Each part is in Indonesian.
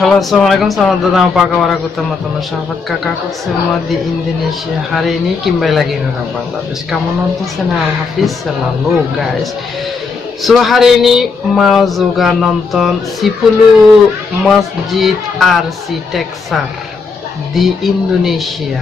Halo assalamualaikum selamat datang apa kabar? Aku teman-teman sahabat kakakku semua di Indonesia. Hari ini kembali lagi dengan Bangladesh Kamu nonton channel Hafiz selalu guys. So hari ini mau juga nonton 10 masjid arsitektur di Indonesia.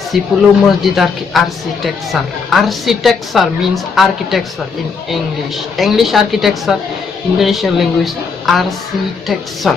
10 masjid arsitektur. Arsitektur means architecture in English. English architecture Indonesian language arsitektur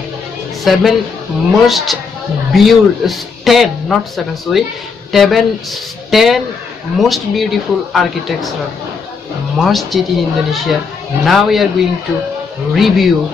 seven most beautiful ten not seven sorry. Seven ten most beautiful architectural. Masjid in Indonesia. Now we are going to review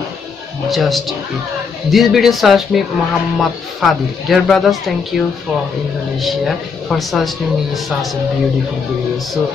just it. This video search me Muhammad Fadil. Dear brothers thank you from Indonesia for searching me such a beautiful video. So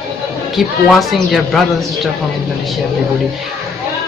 keep watching dear brothers and from Indonesia everybody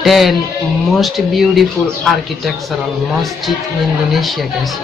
10 most beautiful architectural masjid in Indonesia guys.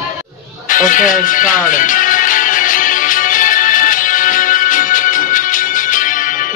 Okay start.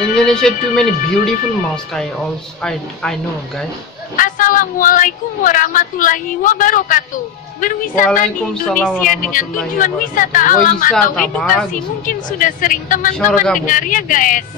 Indonesia too many beautiful mosques I also I I know guys. Assalamualaikum warahmatullahi wabarakatuh. Berwisata di Indonesia dengan tujuan wisata alam atau edukasi mungkin sudah sering teman-teman dengar ya guys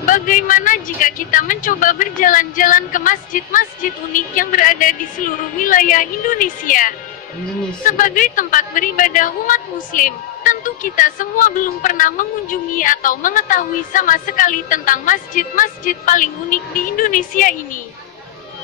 Bagaimana jika kita mencoba berjalan-jalan ke masjid-masjid unik yang berada di seluruh wilayah Indonesia? Sebagai tempat beribadah umat muslim, tentu kita semua belum pernah mengunjungi atau mengetahui sama sekali tentang masjid-masjid paling unik di Indonesia ini.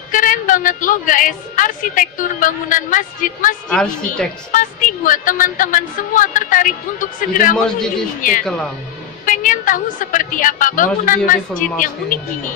Keren banget loh guys, arsitektur bangunan masjid-masjid ini pasti buat teman-teman semua tertarik untuk segera mengunjunginya. Pengen tahu seperti apa bangunan masjid yang unik ini?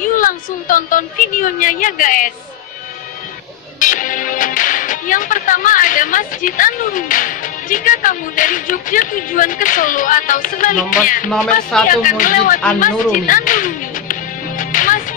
Yuk langsung tonton videonya ya guys. Yang pertama ada Masjid An-Nurumi. Jika kamu dari Jogja tujuan ke Solo atau sebaliknya, nomor, nomor pasti satu akan melewati Masjid An-Nurumi.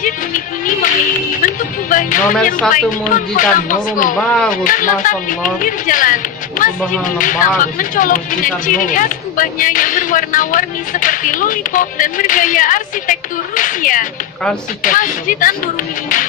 Masjid unik ini memiliki bentuk kubah yang nomor menyerupai satu ikon kota An-Nurumi Moskow. bagus Terletak di pinggir jalan, masjid ini tampak mencolok dengan ciri khas kubahnya yang berwarna-warni seperti lollipop dan bergaya arsitektur Rusia. Masjid An-Nurumi ini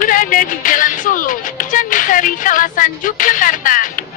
berada di Jalan Solo, Candisari, Kalasan, Yogyakarta.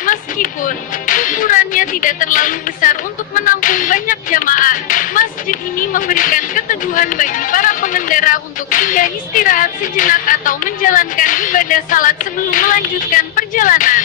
Meskipun ukurannya tidak terlalu besar untuk menampung banyak jamaah, masjid ini memberikan keteduhan bagi para pengendara untuk singgah istirahat sejenak atau menjalankan ibadah salat sebelum melanjutkan perjalanan.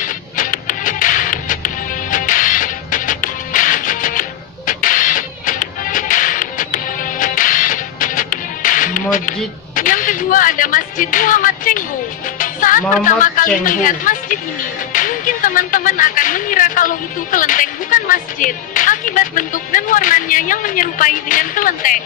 masjid Yang kedua ada Masjid Muhammad Cengho. Saat Muhammad pertama kali Cengho. melihat masjid ini, teman-teman akan mengira kalau itu kelenteng bukan masjid, akibat bentuk dan warnanya yang menyerupai dengan kelenteng.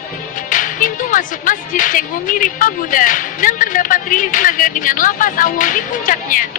Pintu masuk Masjid Cengho mirip pagoda, dan terdapat relief naga dengan lapas awal di puncaknya.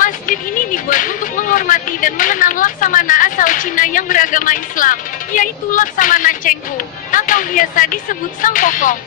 Masjid ini dibuat untuk menghormati dan mengenang Laksamana asal Cina yang beragama Islam, yaitu Laksamana Cengho, atau biasa disebut Sang Kokong.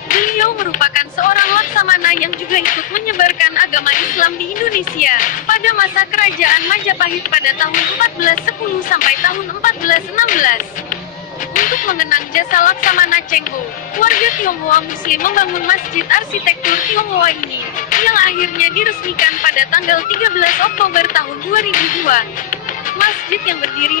Beliau merupakan seorang laksamana yang juga ikut menyebarkan agama Islam di Indonesia pada masa kerajaan Majapahit pada tahun 1410 sampai tahun 1416. Untuk mengenang jasa Laksamana Cengho, warga Tionghoa Muslim membangun masjid arsitektur Tionghoa ini, yang akhirnya diresmikan pada tanggal 13 Oktober tahun 2002. Masjid yang berdiri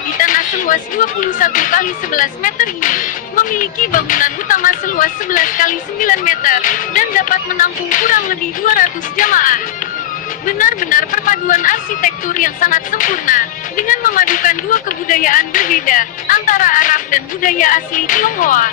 di tanah seluas 21 kali 11 meter ini memiliki bangunan utama seluas 11 kali 9 meter dan dapat menampung kurang lebih 200 jamaah. Benar-benar perpaduan arsitektur yang sangat sempurna dengan memadukan dua kebudayaan berbeda antara Arab dan budaya asli Tionghoa.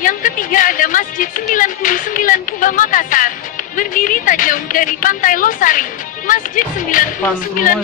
Yang ketiga ada Masjid 99 Kubah Makassar. Berdiri tak jauh dari Pantai Losari, Masjid 99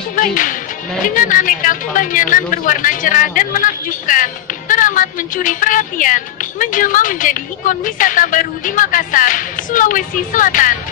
Kubah ini dengan aneka kubahnya nan berwarna cerah dan menakjubkan, teramat mencuri perhatian, menjelma menjadi ikon wisata baru di Makassar, Sulawesi Selatan.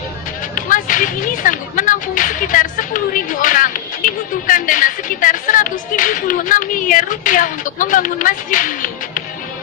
Masjid ini sanggup menampung sekitar 10.000 orang, dibutuhkan dana sekitar 176 miliar rupiah untuk membangun masjid ini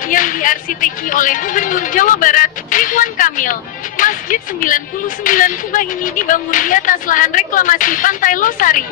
yang diarsiteki oleh Gubernur Jawa Barat, Ridwan Kamil. Masjid 99 kubah ini dibangun di atas lahan reklamasi Pantai Losari.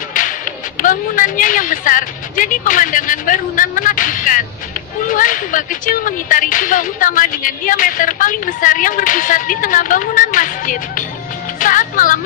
Bangunannya yang besar, jadi pemandangan baru nan menakjubkan. Puluhan kubah kecil mengitari kubah utama dengan diameter paling besar yang berpusat di tengah bangunan masjid.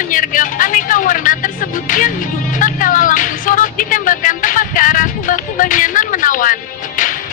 menyergap aneka warna tersebut yang hidup tatkala lampu sorot ditembakkan tepat ke arah kubah-kubahnya nan menawan.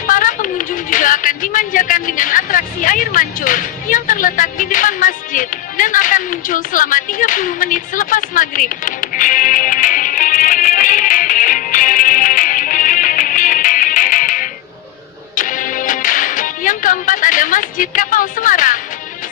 Para pengunjung juga akan dimanjakan dengan atraksi air mancur yang terletak di depan masjid dan akan muncul selama 30 menit selepas maghrib. Yang keempat ada Masjid Kapal Semarang.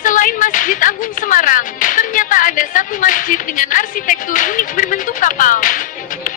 Selain Masjid Agung Semarang, ternyata ada satu masjid dengan arsitektur unik berbentuk kapal.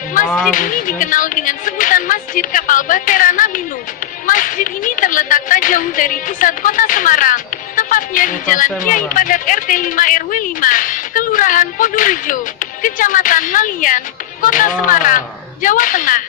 Masjid ini dikenal dengan sebutan Masjid Kapal Bahtera Nabi Nuh. Masjid ini terletak tak jauh dari pusat kota Semarang, tepatnya di Jalan Kiai. Padat RT 5 RW 5, Kelurahan Podorejo, Kecamatan Malian, Kota Wow. Semarang, Jawa Tengah.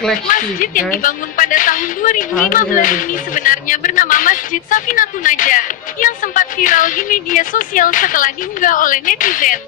Like Masjid yang dibangun pada tahun 2015 ini sebenarnya bernama Masjid Safinatun Najah, yang sempat viral di media sosial setelah diunggah oleh netizen.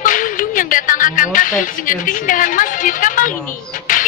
Pengunjung yang datang akan takjub dengan keindahan masjid kapal ini.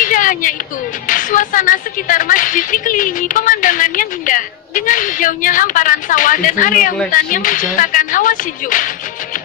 Tidak hanya itu, suasana sekitar masjid dikelilingi pemandangan yang indah, dengan hijaunya hamparan sawah dan area hutan yang menciptakan hawa sejuk.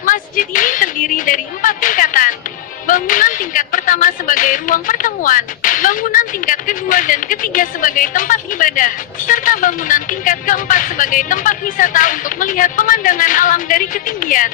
Masjid ini terdiri dari empat tingkatan. Bangunan tingkat pertama sebagai ruang pertemuan, bangunan tingkat kedua dan ketiga sebagai tempat ibadah, serta bangunan tingkat keempat sebagai tempat wisata untuk melihat pemandangan alam dari ketinggian.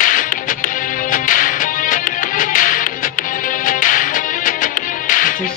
Shit.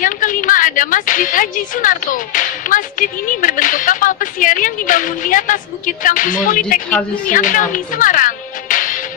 Yang kelima ada Masjid Haji Sunarto. Masjid ini berbentuk kapal pesiar yang dibangun di atas bukit kampus Masjid Politeknik Bumi Angkami. Semarang.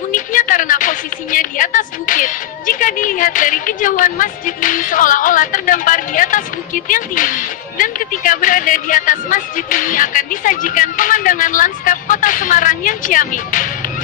Uniknya karena posisinya di atas bukit, jika dilihat dari kejauhan masjid ini seolah-olah terdampar di atas bukit yang tinggi. Dan ketika berada di atas masjid ini akan disajikan pemandangan lanskap kota Semarang yang ciamik.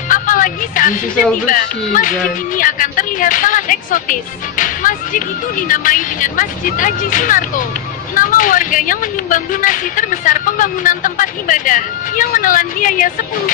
Apalagi saat hujan tiba, masjid ini akan terlihat sangat eksotis. Masjid itu dinamai dengan Masjid Haji Sunarto. Nama warga yang menyumbang donasi terbesar pembangunan tempat ibadah, yang menelan biaya 10,9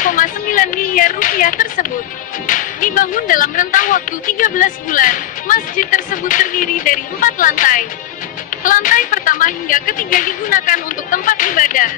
miliar rupiah tersebut. Dibangun dalam rentang waktu 13 bulan, masjid tersebut terdiri dari empat lantai. Lantai pertama hingga ketiga digunakan untuk tempat ibadah.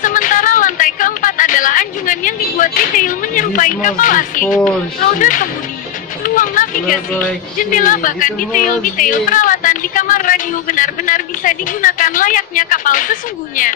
Sementara lantai keempat adalah anjungan yang dibuat detail menyerupai kapal asing. Roda kemudi, ruang navigasi, jendela shit. bahkan detail-detail masjid. peralatan di kamar radio benar-benar bisa digunakan layaknya kapal sesungguhnya.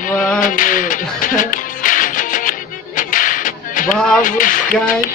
Bagus. Bagus guys.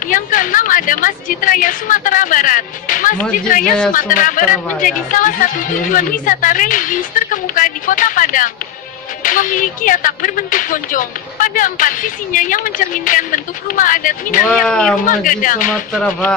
Yang keenam ada Masjid Raya Sumatera Barat. Masjid, Masjid Raya, Sumatera, Sumatera Barat menjadi salah satu tujuan very- wisata religius terkemuka di Kota Padang. Memiliki atap berbentuk gonjong pada empat sisinya yang mencerminkan bentuk rumah adat Minang yakni Wah, rumah Masjid gadang.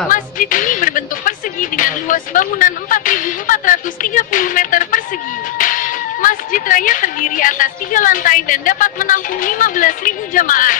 Masjid ini berbentuk persegi dengan luas bangunan 4.430 meter persegi. Masjid Raya terdiri atas tiga lantai dan dapat menampung 15.000 jamaah.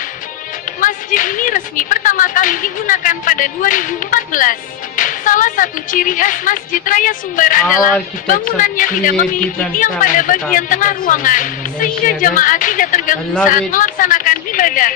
Masjid ini resmi pertama kali digunakan pada 2014. Salah satu ciri khas Masjid Raya Sumbar adalah bangunannya tidak memiliki tiang pada bagian tengah ruangan, sehingga jamaah tidak terganggu saat melaksanakan ibadah.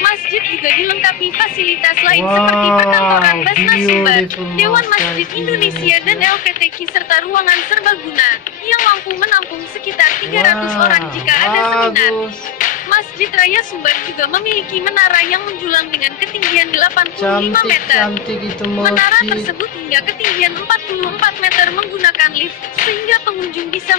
Masjid juga dilengkapi fasilitas lain Wow, seperti perkantoran Basnas Sumbar, beautiful Dewan masjid Indonesia dan LPTQ serta ruangan serbaguna yang mampu menampung sekitar 300 Wah, orang jika ada seminar. bagus. Masjid Raya Sumbar juga memiliki menara yang menjulang dengan ketinggian 85 Cantik, meter. cantik itu Menara tersebut hingga ketinggian 44 meter menggunakan lift, sehingga pengunjung bisa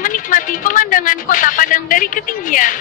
menikmati pemandangan kota Padang dari ketinggian.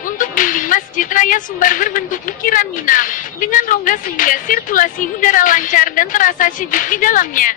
Untuk dinding Masjid Raya Sumbar berbentuk ukiran Minang, dengan rongga sehingga sirkulasi udara lancar dan terasa sejuk di dalamnya.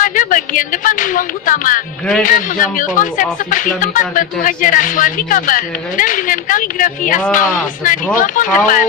Pada bagian depan ruang utama, Minang mengambil konsep seperti tempat batu Hajar Aswad di Ka'bah, dan dengan kaligrafi Asmaul Husna di plafon depan.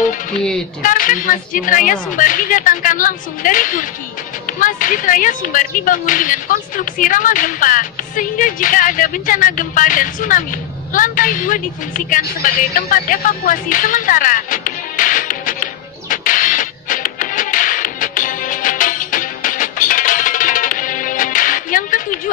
Karpet Masjid. Raya Sumbar didatangkan langsung dari Turki. Masjid Raya Sumbar dibangun dengan konstruksi ramah gempa, sehingga jika ada bencana gempa dan tsunami, lantai dua difungsikan sebagai tempat evakuasi sementara.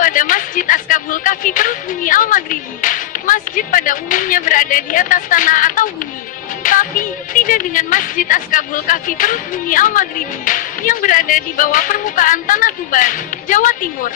Ketujuh ada Masjid Askabul Kafi Perut Bumi Al Maghribi. Masjid pada umumnya berada di atas tanah atau bumi. Tapi, tidak dengan Masjid Askabul Kahfi Perut Bumi Al-Maghribi, yang berada di bawah permukaan Tanah Tuban, Jawa Timur.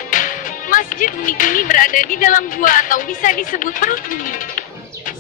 Masjid unik ini berada di dalam gua atau bisa disebut perut bumi.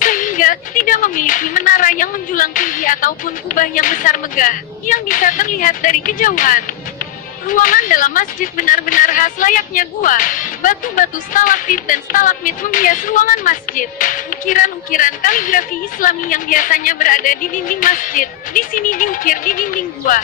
Sehingga, tidak memiliki menara yang menjulang tinggi ataupun kubah yang besar megah, yang bisa terlihat dari kejauhan. Ruangan dalam masjid benar-benar khas layaknya gua. Batu-batu stalaktit dan stalagmit menghias ruangan masjid. Ukiran-ukiran kaligrafi Islami yang biasanya berada di dinding masjid, di sini diukir di dinding gua.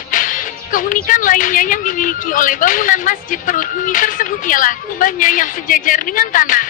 Keunikan lainnya yang dimiliki oleh bangunan masjid perut bumi tersebut ialah kubahnya yang sejajar dengan tanah.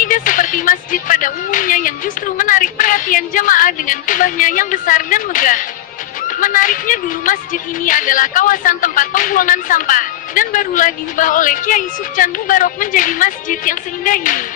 Tidak seperti masjid pada umumnya yang justru menarik perhatian jamaah dengan kubahnya yang besar dan megah. Menariknya dulu masjid ini adalah kawasan tempat pembuangan sampah, dan barulah diubah oleh Kiai Subcan Mubarok menjadi masjid yang seindah ini.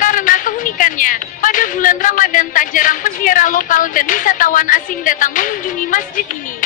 Karena keunikannya, pada bulan Ramadan tak jarang peziarah lokal dan wisatawan asing datang mengunjungi masjid ini.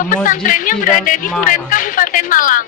Adalah sebuah Masjid pesantren yang Tiban berada di Turen, Malang. Kabupaten Malang.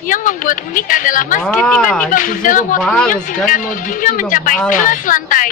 Yang membuat unik adalah masjid itu dalam waktu yang singkat kan, Masjid hingga mencapai Malang. 11 lantai.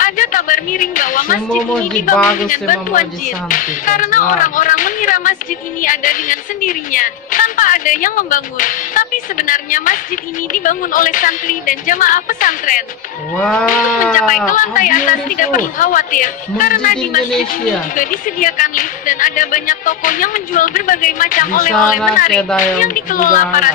Ada kabar miring bahwa Semua masjid ini dibangun dengan bantuan jin. Karena orang-orang mengira masjid ini ada dengan sendirinya, tanpa ada yang membangun. Tapi sebenarnya masjid ini dibangun oleh santri dan jamaah pesantren. Wah, Untuk mencapai ke lantai how atas tidak perlu khawatir, Masjid karena di masjid ini Indonesia. juga disediakan lift dan ada banyak toko yang menjual berbagai macam oleh-oleh menarik yang yang dikelola para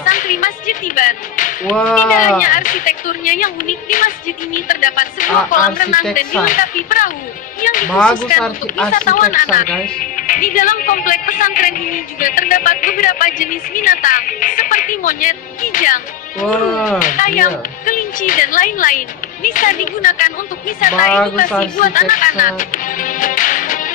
santri Masjid Tiban. Wah, Tidak hanya arsitekturnya yang unik di masjid ini terdapat sebuah Ah, kolam renang dan dilengkapi perahu yang dikhususkan untuk wisatawan anak. guys. Di dalam komplek pesantren ini juga terdapat beberapa jenis binatang, seperti monyet, kijang, Wah, ayam, gila. kelinci, dan lain-lain. Bisa digunakan untuk wisata bagus edukasi buat anak-anak.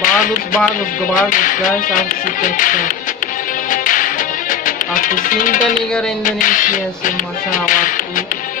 Bagus, bagus, bagus guys arsitektur. Aku cinta negara Indonesia semua sahabatku.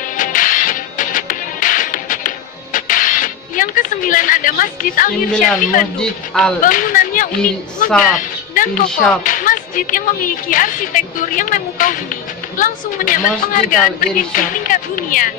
Yang kesembilan ada Masjid Al Irsyad Sembilan di Bandung. Bangunannya unik, megah, dan kokoh. Masjid yang memiliki arsitektur yang memukau ini langsung menyambut penghargaan Irsyad. tingkat dunia.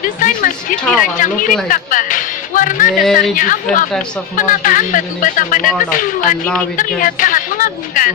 Desain masjid dirancang mirip Ka'bah. Warna dasarnya abu-abu. Penataan batu bata pada keseluruhan ini terlihat sangat mengagumkan.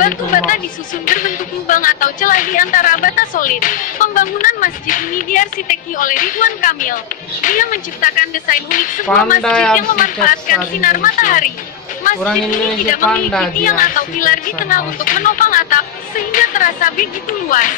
Batu bata disusun berbentuk lubang atau celah di antara bata solid. Pembangunan masjid ini diarsiteki oleh Ridwan Kamil. Dia menciptakan desain unik sebuah masjid yang memanfaatkan sinar matahari. Masjid ini tidak memiliki tiang atau pilar di tengah untuk menopang atap, sehingga terasa begitu luas.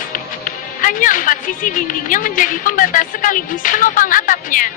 Hanya empat sisi dinding yang menjadi pembatas sekaligus penopang atapnya.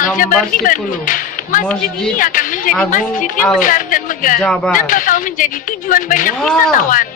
Al-Jabar Bandung. 10. Masjid ini akan menjadi Agung masjid yang besar dan megah dan bakal menjadi tujuan banyak Wow. wisatawan.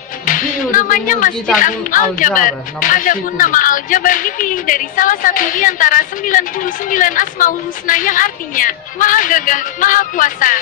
Namanya Masjid Agung Al-Jabar. Adapun 10. nama Al-Jabar dipilih dari salah satu di antara 99 Asmaul Husna yang artinya Maha Gagah, Maha Kuasa.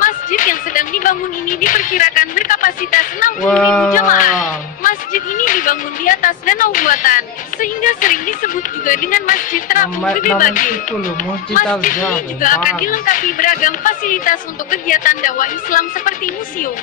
Masjid yang sedang dibangun ini diperkirakan berkapasitas 60.000 Wow. jamaah. Masjid ini dibangun di atas danau buatan, sehingga sering disebut juga dengan Masjid Terapung Gede Bage. 10 Masjid ini juga akan dilengkapi beragam fasilitas untuk kegiatan dakwah Islam seperti museum.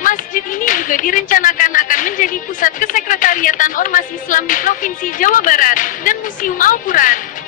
Masjid ini juga direncanakan akan menjadi pusat kesekretariatan Ormas Islam di Provinsi Jawa Barat dan Museum Al-Quran.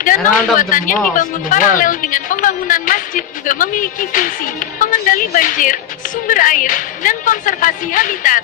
Yang mosque, dibangun paralel dengan pembangunan masjid juga memiliki fungsi pengendali banjir, sumber air, dan konservasi habitat.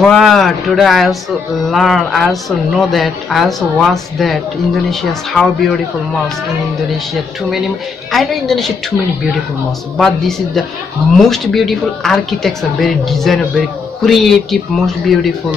Wow, today I also learn, I also know that, I also watch that Indonesia's how beautiful mosque in Indonesia. Too many, I know Indonesia too many beautiful mosques, but this is the most beautiful architecture, very designer, very creative, most beautiful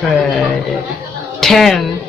uh, ten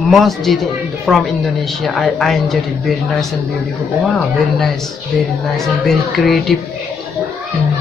masjid from Indonesia. I, I enjoyed it. Very nice and beautiful. Wow, very nice, very nice and very creative.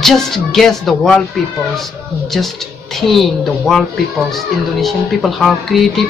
Just guess the world peoples. Just think the world peoples. Indonesian people how creative.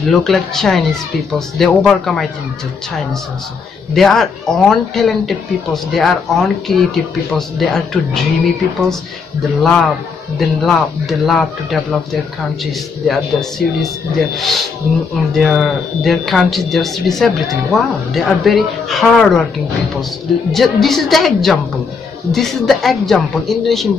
Look like Chinese peoples. They overcome. I think the Chinese also. They are untalented peoples. They are uncreative peoples. They are too dreamy peoples. They love. They love. They love to develop their countries. They are their cities. Their mm, their their countries. Their cities. Everything. Wow. They are very hardworking peoples. This is the example. This is the example. Indonesian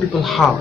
people how.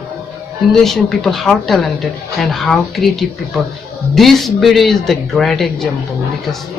Indonesian people how talented and how creative people. This video is the great example because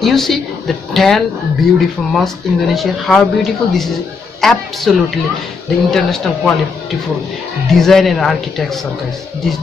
you see the 10 beautiful mosques in Indonesia. How beautiful? This is absolutely the international quality for design and architecture guys. This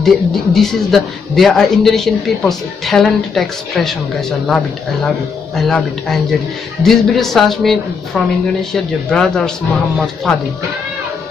this is the they are indonesian people's talented expression guys. I love it i love it i love it. It this video search me from indonesia the brothers muhammad fadil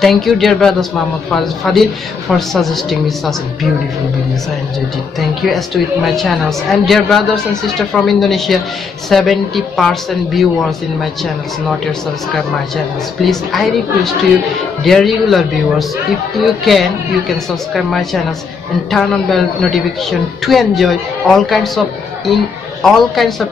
Thank you, dear brothers, Faz- Fadil, for suggesting me such beautiful videos. I enjoyed it. Thank you as to with my channels. And dear brothers and sisters from Indonesia, 70% viewers in my channels, not yet subscribe my channels. Please, I request you, dear regular viewers, if you can, you can subscribe my channels and turn on bell notification to enjoy all kinds of in all kinds of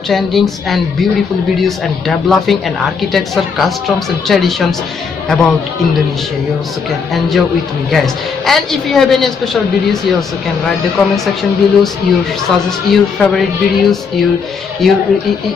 trendings and beautiful videos and developing and architecture customs and traditions about indonesia. You also can enjoy with me guys. And if you have any special videos you also can write the comment section below. Your suggest your favorite videos your your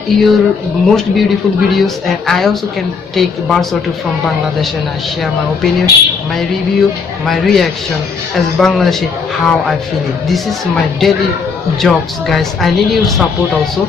your most beautiful videos. And i also can take bars or two from bangladesh and i share my opinion my review my reaction as bangladeshi how i feel it. This is my daily jobs guys. I need your support also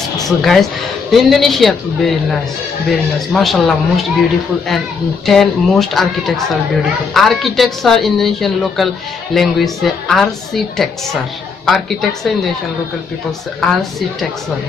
so guys indonesia very nice very nice. Mashallah most beautiful and 10 most architecture beautiful. Architecture indonesian local language say architecture. Architecture indonesian local people say architecture.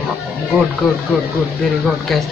Good good good good very good guys.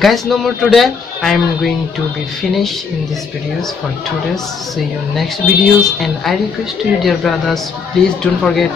Guys no more today. I am going to be finished in these videos for today's see you next videos and i request to you dear brothers please don't forget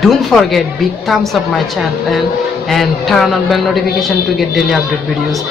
don't forget big thumbs up my channel and turn on bell notification to get daily update videos.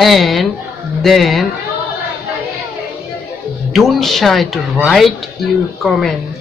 And then don't shy to write your comment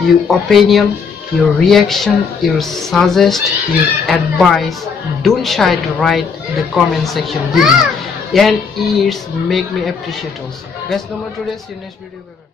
your opinion your reaction your suggest your advice. Don't shy to write the comment section below. And ears make me appreciate also. Guys no more today. See you next video. Bye bye